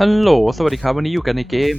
ฮัลโหล สวัสดีครับ วันนี้อยู่กันในเกม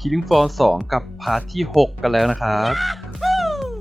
Killing Floor 2 กับพาร์ทที่ 6 กันแล้วนะครับ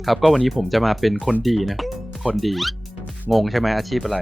ครับก็วันนี้ผมจะมาเป็นคนดีนะ คนดี งงใช่ไหมอาชีพอะไร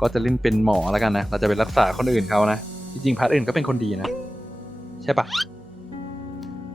ก็จะเล่นเป็นหมอแล้วกันนะ เราจะไปรักษาคนอื่นเขานะ จริงๆพาร์ทอื่นก็เป็นคนดีนะ ใช่ปะ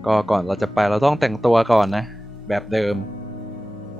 ก็ก่อนเราจะไปเราต้องแต่งตัวก่อนนะ แบบเดิม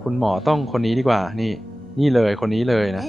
คุณหมอต้องคนนี้ดีกว่า นี่ นี่เลยคนนี้เลยนะ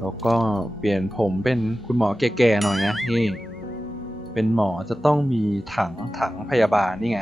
แล้วก็เปลี่ยนผมเป็นคุณหมอแก่ๆหน่อยนะ นี่ เป็นหมอจะต้องมีถังถังพยาบาลนี่ไง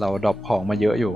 เราดรอปของมาเยอะอยู่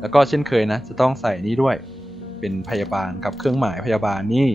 แล้วก็เช่นเคยนะ จะต้องใส่นี่ด้วย เป็นพยาบาลกับเครื่องหมายพยาบาลนี่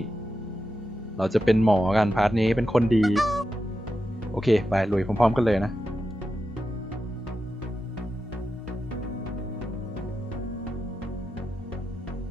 เราจะเป็นหมอกันพาร์ทนี้เป็นคนดี โอเค ไปลุยพร้อมๆกันเลยนะ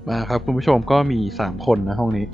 มาครับคุณผู้ชมก็มี 3 คนนะห้องนี้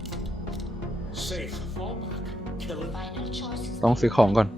ต้องซื้อของก่อน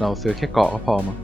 เราซื้อแค่เกาะก็พอมั้ง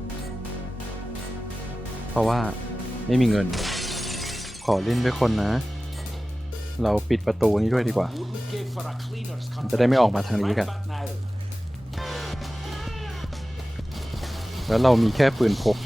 เพราะว่าไม่มีเงิน ขอเล่นด้วยคนนะ เราปิดประตูนี้ด้วยดีกว่า จะได้ไม่ออกมาทางนี้กัน แล้วเรามีแค่ปืนพก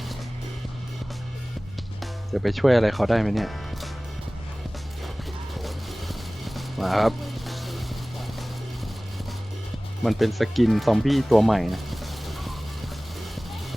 จะไปช่วยอะไรเขาได้ไหมเนี่ย มาครับ มันเป็นสกินซอมบี้ตัวใหม่นะ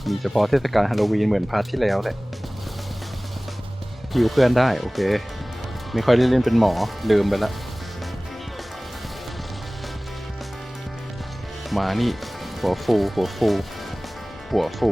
มีเฉพาะเทศกาลฮาโลวีนเหมือนพาร์ทที่แล้วแหละฮิวเพื่อนได้ โอเค ไม่ค่อยได้เล่นเป็นหมอ ลืมไปละ มานี่ หัวฟู หัวฟู หัวฟู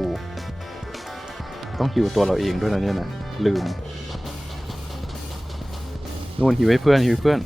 ต้องฮิวตัวเราเองด้วยนะเนี่ยนะ ลืมนู่นฮิวให้เพื่อนฮิวเพื่อน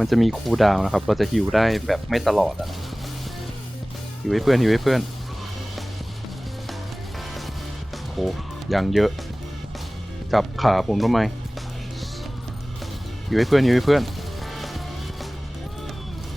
มันจะมีคูลดาวน์นะครับ เราจะฮิวได้แบบไม่ตลอดอะฮิวให้เพื่อนฮิวให้เพื่อนโอ้ยังเยอะ จับขาผมทำไมฮิวให้เพื่อนฮิวให้เพื่อน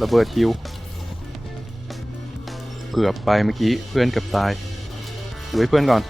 ระเบิดฮิวเกือบไปเมื่อกี้เพื่อนเกือบตายดูให้เพื่อนก่อน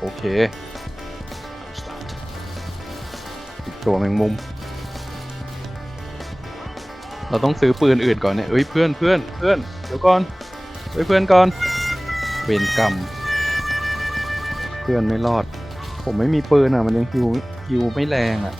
โอเค ตัวแมงมุม เราต้องซื้อปืนอื่นก่อนเนี่ยเอ้ยเพื่อนเพื่อนเพื่อนเดี๋ยวก่อนเฮ้ยเพื่อนก่อนเวรกรรมเพื่อนไม่รอด ผมไม่มีปืนอะ มันยังฮิวฮิวไม่แรงอะ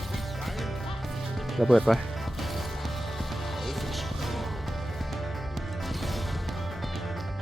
ระเบิดไป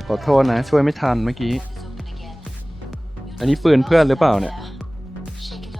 ขอโทษนะ ช่วยไม่ทันเมื่อกี้ อันนี้ปืนเพื่อนหรือเปล่าเนี่ย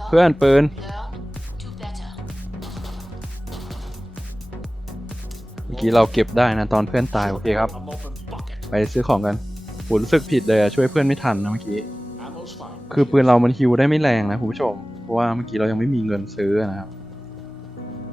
เพื่อนปืน กี้เราเก็บได้นะตอนเพื่อนตายโอเคครับ A mop and bucket. ไปซื้อของกันผมรู้สึกผิดเลยอะช่วยเพื่อนไม่ทันนะเมื่อกี้ Ammo's fine. คือปืนเรามันฮิวได้ไม่แรงนะคุณผู้ชม เพราะว่าเมื่อกี้เรายังไม่มีเงินซื้อนะครับ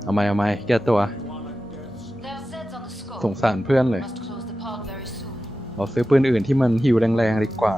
เอาไหมเอาไหมแก้ตัว One and deaths. There are Zeds on the scope. สงสารเพื่อนเลย Must close the pod very soon. เราซื้อปืนอื่นที่มันฮิวแรงๆดีกว่า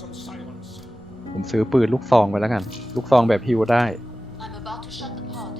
Some silence. ผมซื้อปืนลูกซองไปแล้วกัน ลูกซองแบบฮิวได้ I'm about to shut the pod.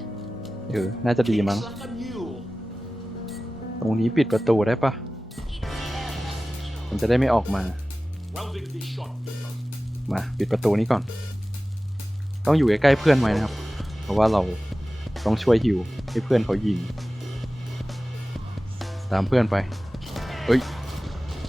เออน่าจะดีมั้ง รงนี้ปิดประตูได้ปะมันจะได้ไม่ออกมา มาปิดประตูนี้ก่อน ต้องอยู่ใกล้ๆเพื่อนไว้นะครับ เพราะว่าเราต้องช่วยฮิวให้เพื่อนเขายิง ตามเพื่อนไปเฮ้ย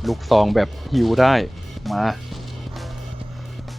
ลูกซองแบบฮิวได้ มา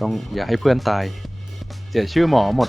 ต้องอย่าให้เพื่อนตาย เสียชื่อหมอหมด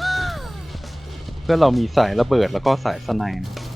เพื่อนเรามีสายระเบิดแล้วก็สายสไนด์นะ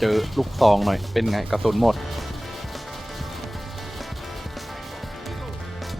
เจอลูกซองหน่อย เป็นไงกระสุนหมด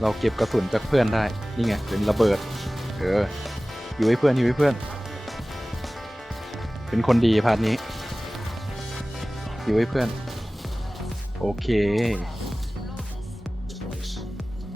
เราเก็บกระสุนจากเพื่อนได้ นี่ไงเป็นระเบิด เออ อยู่ให้เพื่อนอยู่ให้เพื่อน เป็นคนดีพาร์ทนี้ อยู่ให้เพื่อน โอเค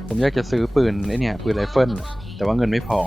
ผมอยากจะซื้อปืนไอ้เนี่ยปืนไรเฟิลแต่ว่าเงินไม่พอ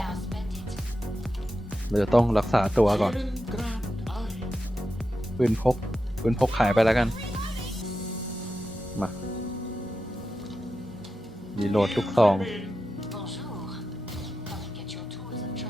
เราจะต้องรักษาตัวก่อนปืนพก ปืนพกขายไปแล้วกัน มารีโหลดลูกซอง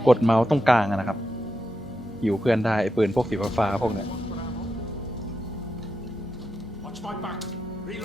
กดเมาส์ตรงกลางนะครับหิวเพื่อนได้ไอ้ปืนพวกสีฟ้าพวกเนี้ย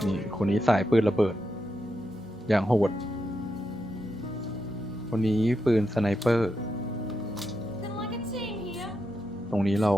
นี่คนนี้สายปืนระเบิด อย่างโหด คนนี้ปืนสไนเปอร์ ตรงนี้เรา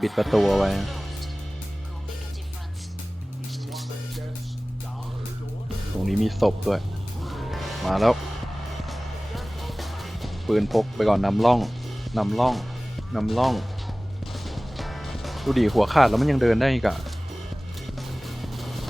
ปิดประตูเอาไว้ รงนี้มีศพด้วย มาแล้ว ปืนพกไปก่อนนำล่องนำล่องนำล่อง ดูดิหัวขาดแล้วมันยังเดินได้อีกอะ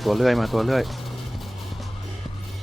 ตัวเลื่อยมาตัวเลื่อย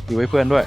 อยู่ไว้เพื่อนด้วย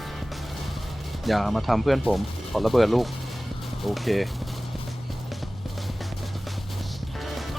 อย่ามาทำเพื่อนผม ขอระเบิดลูก โอเค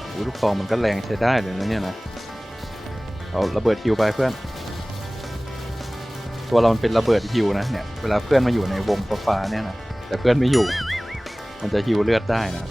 โอ้ลูกซองมันก็แรงใช้ได้เลยนะเนี่ยนะ เอาระเบิดฮิวไปเพื่อน ตัวเรามันเป็นระเบิดฮิวนะเนี่ยเวลาเพื่อนมาอยู่ในวงฟ้าเนี่ยนะแต่เพื่อนไม่อยู่ มันจะฮิวเลือดได้นะ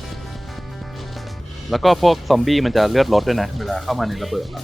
แล้วก็พวกซอมบี้มันจะเลือดลดด้วยนะเวลาเข้ามาในระเบิดเรา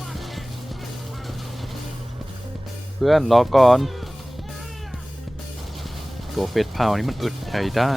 เพื่อนรอก่อนตัวเฟสพาวนี่มันอึดใช้ได้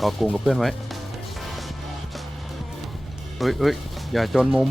รอกรุงกับเพื่อนไว้เฮ้ยเฮ้ยอย่าจนมุม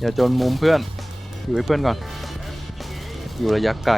อย่าจนมุมเพื่อน อยู่ให้เพื่อนก่อน อยู่ระยะไกล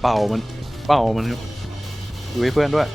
เป่ามัน เป่ามันอยู่ให้เพื่อนด้วย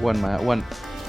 อ้วนมา อ้วน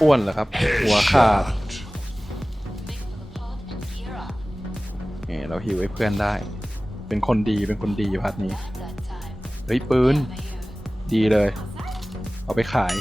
อ้วนเหรอครับ หัวขาด Make for the pod and gear up. นี่เราหิวให้เพื่อนได้ เป็นคนดี เป็นคนดีพัดนี้ เฮ้ยปืน ดีเลย เอาไปขาย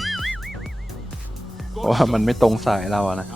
เพราะว่ามันไม่ตรงสายเราอะนะ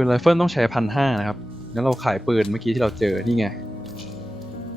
ปืนไรเฟิลต้องใช้พันห้านะครับงั้นเราขายปืนเมื่อกี้ที่เราเจอ นี่ไง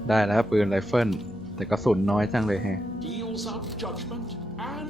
ได้แล้วปืนไรเฟิลแต่กระสุนน้อยจังเลยแฮะ Deals out judgment and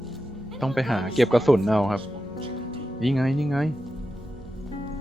ต้องไปหาเก็บกระสุนเอาครับ นี่ไงนี่ไง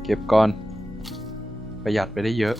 เก็บก่อน ประหยัดไปได้เยอะ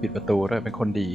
ปิดประตูด้วยเป็นคนดี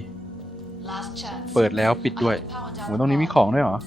Last chance. เปิดแล้วปิดด้วย I have to power down โหตรงนี้มีของด้วยเหรอ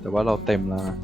แต่ว่าเราเต็มแล้วนะ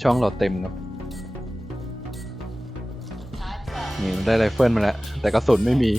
ช่องเราเต็มครับ นี่มันได้ไรเฟิลมาแล้ว แต่กระสุนไม่มี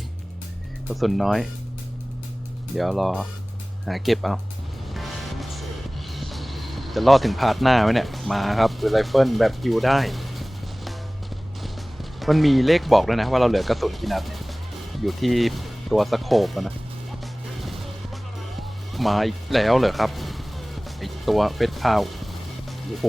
กระสุนน้อย เดี๋ยวรอ หาเก็บเอา จะรอดถึงพาร์ทหน้าไหมเนี่ย มาครับปืนไรเฟิลแบบฮิวได้ มันมีเลขบอกด้วยนะ ว่าเราเหลือกระสุนกี่นัดเนี่ย อยู่ที่ตัวสโคปนะ มาอีกแล้วเหรอครับไอตัวเฟสพาวโอ้โห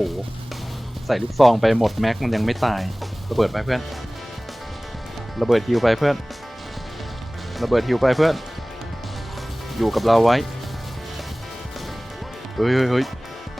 ใส่ลูกซองไปหมดแม็กมันยังไม่ตายระเบิดไปเพื่อน ระเบิดฮิวไปเพื่อน ระเบิดฮิวไปเพื่อน อยู่กับเราไว้เฮ้ยเฮ้ยเฮ้ย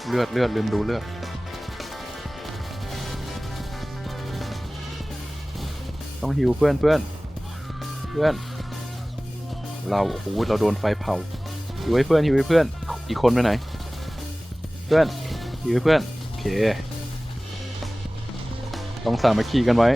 เลือดเลือดลืมดูเลือด ต้องฮิวเพื่อนเพื่อน เพื่อน เราโอ้โหเราโดนไฟเผาฮิวให้เพื่อนฮิวให้เพื่อน อีกคนไปไหน เพื่อนฮิวให้เพื่อน โอเค ต้องสามัคคีกันไว้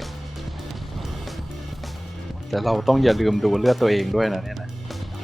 แต่เราต้องอย่าลืมดูเลือดตัวเองด้วยนะเนี่ยนะ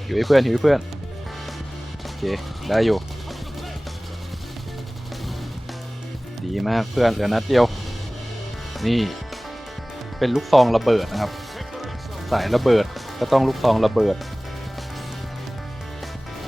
หิวให้เพื่อนหิวให้เพื่อน โอเค ได้อยู่ ดีมากเพื่อนเหลือนัดเดียว นี่ เป็นลูกซองระเบิดนะครับ สายระเบิดก็ต้องลูกซองระเบิด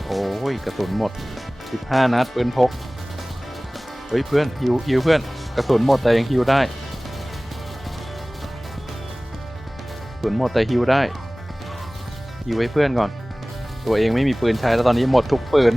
โอ้ยกระสุนหมด 15 นัดปืนพก เฮ้ยเพื่อนฮิวฮิวเพื่อน กระสุนหมดแต่ยังฮิวได้ นหมดแต่ฮิวได้ฮิวไว้เพื่อนก่อน ตัวเองไม่มีปืนใช้แล้วตอนนี้หมดทุกปืน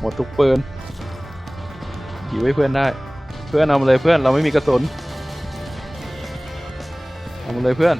หมดทุกปืนฮิวไว้เพื่อนได้ เพื่อนเอามาเลยเพื่อนเราไม่มีกระสุนเอามาเลยเพื่อน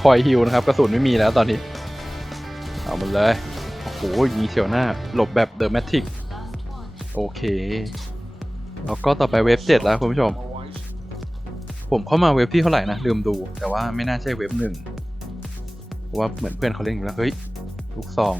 คอยฮิวนะครับกระสุนไม่มีแล้วตอนนี้ เอามาเลยโอ้โหยิงเฉียวหน้า หลบแบบเดอะแมทริกโอเค แล้วก็ต่อไปเว็บเจ็ดแล้วคุณผู้ชม ผมเข้ามาเว็บที่เท่าไหร่นะลืมดู แต่ว่าไม่น่าใช่เว็บหนึ่งเพราะว่าเหมือนเพื่อนเขาเล่นอยู่แล้วเฮ้ยลูกซอง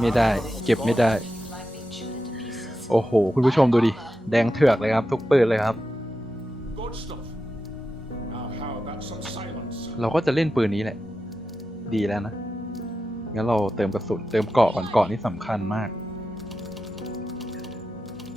ไม่ได้ เก็บไม่ได้ โอ้โห คุณผู้ชมดูดิ แดงเถือกเลยครับ ทุกปืนเลยครับ เราก็จะเล่นปืนนี้แหละ ดีแล้วนะงั้นเราเติมกระสุน เติมเกาะก่อนเกาะนี่สำคัญมาก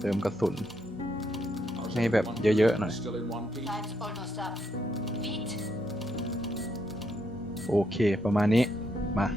เติมกระสุน ในแบบเยอะๆหน่อย โอเคประมาณนี้ มา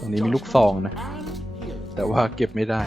ตรงนี้มีลูกซองนะ แต่ว่าเก็บไม่ได้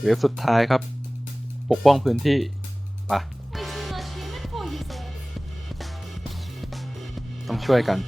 เวฟสุดท้ายครับ ปกป้องพื้นที่ปะต้องช่วยกัน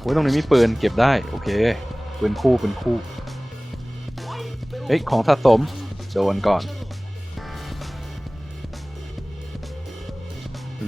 โอ้ยตรงนี้มีปืนเก็บได้ โอเค ปืนคู่ปืนคู่ เฮ้ย ของสะสม โดนก่อน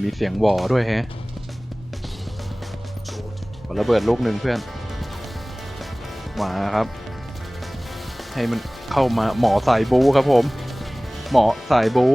มีเสียงหวอด้วยแฮะขอระเบิดลูกหนึ่งเพื่อน มาครับ ให้มันเข้ามาหมอสายบูครับผม หมอสายบู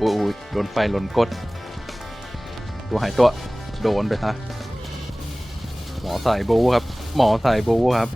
อุ้ยอุ้ยโดนไฟลนกด ตัวหายตัวโดนไปซะหมอสายบูครับ หมอสายบูครับ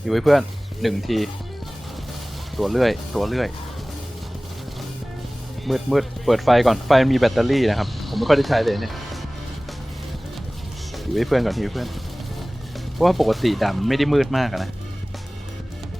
อยู่ไว้เพื่อนหนึ่งที ตัวเลื่อย ตัวเลื่อย มืดมืดเปิดไฟก่อน ไฟมีแบตเตอรี่นะครับ ผมไม่ค่อยได้ใช้เลยเนี่ย อยู่ให้เพื่อนก่อนทีเพื่อน เพราะว่าปกติดำไม่ได้มืดมากนะ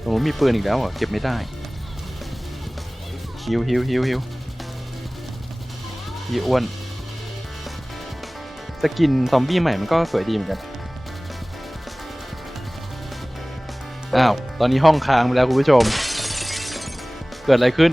สมมีปืนอีกแล้วอะเก็บไม่ได้ฮิวฮิวฮิวฮิวพี่อ้วน สกินซอมบี้ใหม่มันก็สวยดีเหมือนกัน อ้าว ตอนนี้ห้องค้างไปแล้วคุณผู้ชม เกิดอะไรขึ้น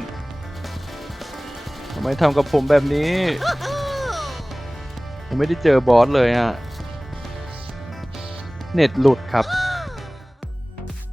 ทำไมทำกับผมแบบนี้ ผมไม่ได้เจอบอสเลยอะ เน็ตหลุดครับ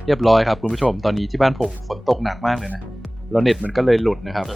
เรียบร้อยครับคุณผู้ชม ตอนนี้ที่บ้านผมฝนตกหนักมากเลยนะแล้วเน็ตมันก็เลยหลุดนะครับ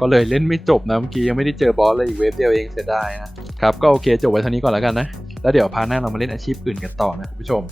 ก็เลยเล่นไม่จบนะเมื่อกี้ยังไม่ได้เจอบอสเลยอีกเวฟเดียวเองเสียดายนะ ครับก็โอเคจบไว้เท่านี้ก่อนแล้วกันนะ แล้วเดี๋ยวพาหน้าเรามาเล่นอาชีพอื่นกันต่อนะคุณผู้ชม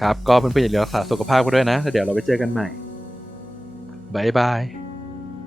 ครับก็เพื่อนๆอย่าลืมรักษาสุขภาพกันด้วยนะแล้วเดี๋ยวเราไปเจอกันใหม่บายบาย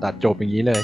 ตัดจบอย่างนี้เลย